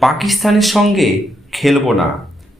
পাকিস্তানের সঙ্গে খেলব না।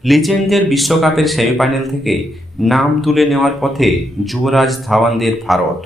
লিজেন্ডদের বিশ্বকাপের সেমিফাইনাল থেকে নাম তুলে নেওয়ার পথে যুবরাজ ধাওয়ানদের ভারত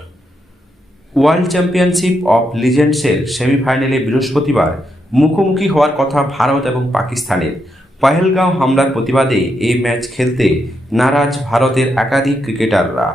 ওয়ার্ল্ড চ্যাম্পিয়নশিপ অফ লিজেন্ডসের সেমিফাইনালে বৃহস্পতিবার মুখোমুখি হওয়ার কথা ভারত এবং পাকিস্তানের। পহেলগাঁও হামলার প্রতিবাদে এই ম্যাচ খেলতে নারাজ ভারতের একাধিক ক্রিকেটাররা।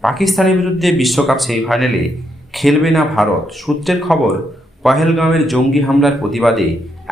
পাকিস্তানের বিরুদ্ধে বিশ্বকাপ সেমিফাইনালে খেলবে না ভারত। সূত্রের খবর, পহেলগাঁওয়ের জঙ্গি হামলার প্রতিবাদে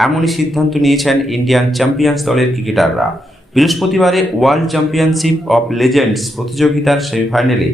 এমনই সিদ্ধান্ত নিয়েছেন ইন্ডিয়ান চ্যাম্পিয়ন্স দলের ক্রিকেটাররা। বৃহস্পতিবারে ওয়ার্ল্ড চ্যাম্পিয়নশিপ অব লেজেন্ডস প্রতিযোগিতার সেমিফাইনালে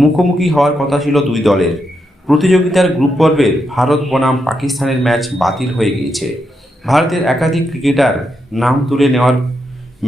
মুখোমুখি হওয়ার কথা ছিল দুই দলের। প্রতিযোগিতার গ্রুপ পর্বের ভারত বনাম পাকিস্তানের ম্যাচ বাতিল হয়ে গিয়েছে। ভারতের একাধিক ক্রিকেটার নাম তুলে নেওয়ার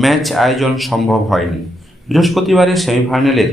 ম্যাচ আয়োজন সম্ভব হয়নি। বৃহস্পতিবারের সেমিফাইনালের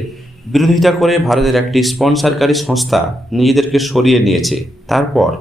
বিরোধিতা করে ভারতের একটি স্পন্সরকারী সংস্থা নিজেদেরকে সরিয়ে নিয়েছে। তারপর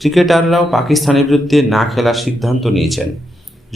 ক্রিকেটাররাও পাকিস্তানের বিরুদ্ধে না খেলার সিদ্ধান্ত নিয়েছেন।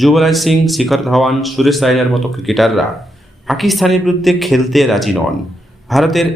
যুবরাজ সিং, শিখর ধাওয়ান, সুরেশ রায়নার মতো ক্রিকেটাররা পাকিস্তানের বিরুদ্ধে খেলতে রাজি নন। ভারতের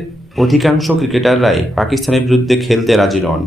অধিকাংশ ক্রিকেটাররাই পাকিস্তানের বিরুদ্ধে খেলতে রাজি নন।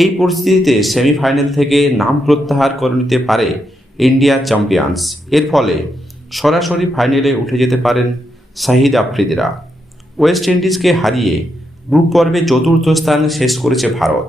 এই পরিস্থিতিতে সেমিফাইনাল থেকে নাম প্রত্যাহার করে নিতে পারে ইন্ডিয়া চ্যাম্পিয়ন্স। এর ফলে সরাসরি ফাইনালে উঠে যেতে পারেন শাহিদ আফ্রিদিরা। ওয়েস্ট ইন্ডিজকে হারিয়ে গ্রুপ পর্বে চতুর্থ স্থান শেষ করেছে ভারত।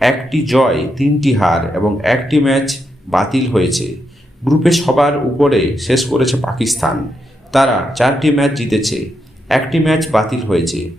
একটি জয়, তিনটি হার এবং একটি ম্যাচ বাতিল হয়েছে। গ্রুপে সবার উপরে শেষ করেছে পাকিস্তান। তারা চারটি ম্যাচ জিতেছে, একটি ম্যাচ বাতিল হয়েছে।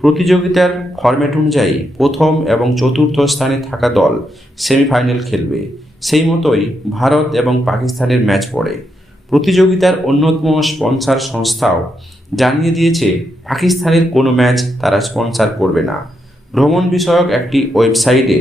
প্রতিযোগিতার ফরম্যাট অনুযায়ী প্রথম এবং চতুর্থ স্থানে থাকা দল সেমিফাইনাল খেলবে। সেই মতোই ভারত এবং পাকিস্তানের ম্যাচ পড়ে। প্রতিযোগিতার অন্যতম স্পন্সার সংস্থাও জানিয়ে দিয়েছে, পাকিস্তানের কোনো ম্যাচ তারা স্পন্সর করবে না। ভ্রমণ বিষয়ক একটি ওয়েবসাইটে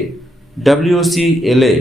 ডাব্লিউসিএলএ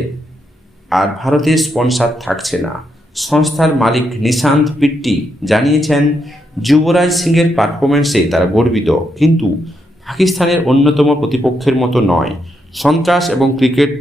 আর ভারতের স্পন্সার থাকছে না। সংস্থার মালিক নিশান্ত পিট্টি জানিয়েছেন, যুবরাজ সিংয়ের পারফরমেন্সে তারা গর্বিত, কিন্তু পাকিস্তানের অন্যতম প্রতিপক্ষের মতো নয়। সন্ত্রাস এবং ক্রিকেট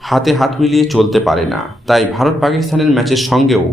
হাতে হাত মিলিয়ে চলতে পারে না। তাই ভারত পাকিস্তানের ম্যাচের সঙ্গেও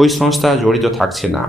ওই সংস্থা জড়িত থাকছে না।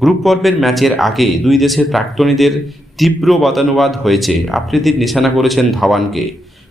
গ্রুপ পর্বের ম্যাচের আগে দুই দেশের প্রাক্তনীদের তীব্র বাতানুবাদ হয়েছে, আফ্রিদির নিশানা করেছেন ধাওয়ানকে।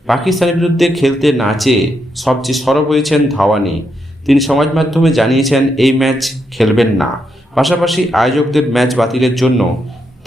পাকিস্তানের বিরুদ্ধে খেলতে না চেয়ে সবচেয়ে সরব হয়েছেন ধাওয়ানি তিনি সমাজ মাধ্যমে জানিয়েছেন, এই ম্যাচ খেলবেন না। পাশাপাশি আয়োজকদের ম্যাচ বাতিলের জন্য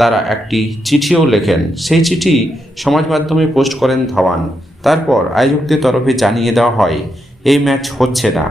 তারা একটি চিঠিও লেখেন। সেই চিঠি সমাজ মাধ্যমে পোস্ট করেন ধাওয়ান। তারপর আয়োজকদের তরফে জানিয়ে দেওয়া হয়, এই ম্যাচ হচ্ছে না।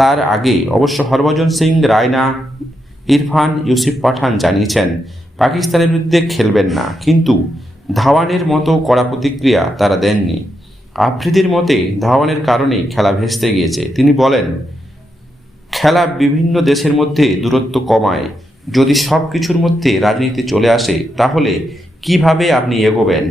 তার আগে অবশ্য হরভজন সিং, রায়না ইরফান ইউসুফ পাঠান জানিয়েছেন, পাকিস্তানের বিরুদ্ধে খেলবেন না, কিন্তু ধাওয়ানের মতো কড়া প্রতিক্রিয়া তারা দেননি। আফ্রিদির মতে ধাওয়ানের কারণেই খেলা ভেস্তে গিয়েছে। তিনি বলেন, খেলা বিভিন্ন দেশের মধ্যে দূরত্ব কমায়। যদি সব কিছুর মধ্যে রাজনীতি চলে আসে, তাহলে কীভাবে আপনি এগোবেন?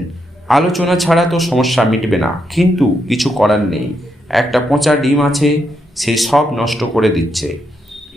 আলোচনা ছাড়া তো সমস্যা মিটবে না, কিন্তু কিছু করার নেই। একটা পচা ডিম আছে, সে সব নষ্ট করে দিচ্ছে।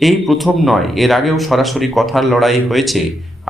এই প্রথম নয়, এর আগেও সরাসরি কথার লড়াই হয়েছে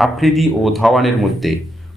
আফ্রিদি ও ধাওয়ানের মধ্যে।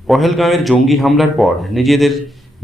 পহেলগাঁওয়ের জঙ্গি হামলার পর নিজেদের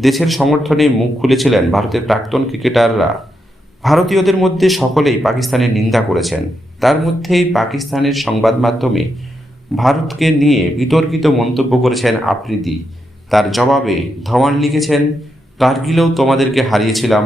দেশের সমর্থনে মুখ খুলেছিলেন ভারতের প্রাক্তন ক্রিকেটাররা। ভারতীয়দের মধ্যে সকলেই পাকিস্তানের নিন্দা করেছেন। তার মধ্যেই পাকিস্তানের সংবাদ মাধ্যমে ভারতকে নিয়ে বিতর্কিত মন্তব্য করেছেন আফ্রিদি। তার জবাবে ধওয়ান লিখেছেন, কার্গিলেও তোমাদেরকে হারিয়েছিলাম।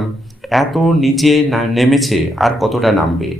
এত নিচে নেমেছে আর কতটা নামবে?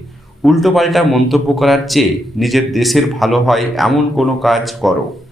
উল্টোপাল্টা মন্তব্য করার চেয়ে নিজের দেশের ভালো হয় এমন কোনো কাজ করো।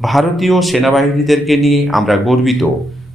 ভারতীয় সেনাবাহিনীদেরকে নিয়ে আমরা গর্বিত।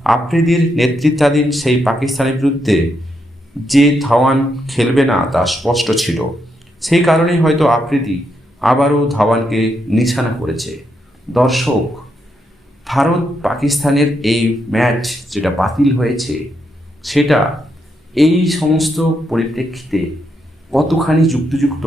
আফ্রিদির নেতৃত্বাধীন সেই পাকিস্তানের বিরুদ্ধে যে ধাওয়ান খেলবে না তা স্পষ্ট ছিল। সেই কারণেই হয়তো আফ্রিদি আবারও ধাওয়ানকে নিশানা করেছে। দর্শক, ভারত পাকিস্তানের এই ম্যাচ যেটা বাতিল হয়েছে, সেটা এই সমস্ত পরিপ্রেক্ষিতে কতখানি যুক্তিযুক্ত?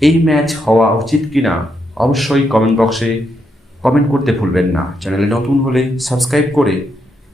এই ম্যাচ হওয়া উচিত কিনা? অবশ্যই কমেন্ট বক্সে কমেন্ট করতে ভুলবেন না। চ্যানেলে নতুন হলে সাবস্ক্রাইব করে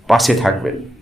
পাশে থাকবেন।